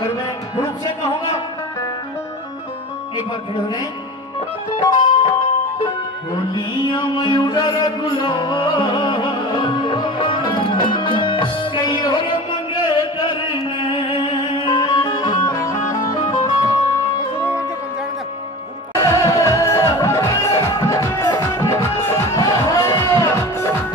और मैं ग्रुप से कहूँगा एक बार खड़े हो रहे होलिया मयूर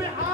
पे हाथ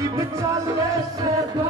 Give it a lesson.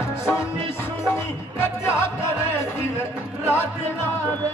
कट्या करे दिल रात ना रे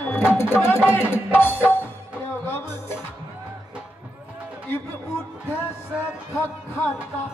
इब उठे से खखाटा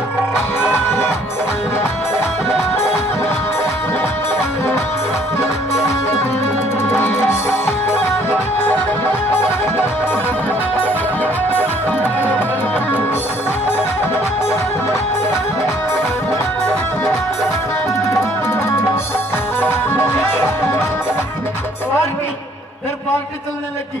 करने लगी।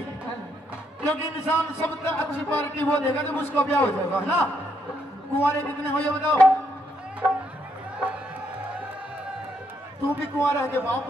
क्योंकि इंसान सबसे अच्छी पार्टी वो देगा जब उसको ब्याह हो जाएगा ना? कुंवारे कितने हो ये बताओ? तू भी कुंवारा है बाप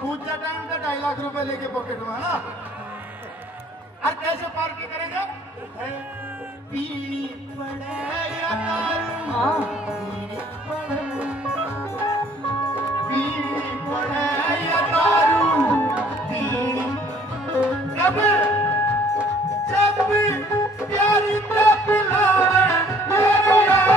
पूछा टाइम का ढाई लाख रुपए लेके पॉकेट में ना? और कैसे पार्टी करेंगे? पी पड़े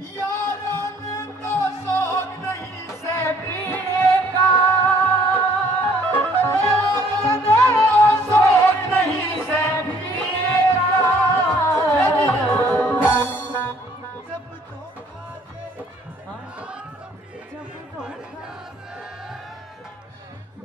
Yeah!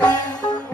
Thank you.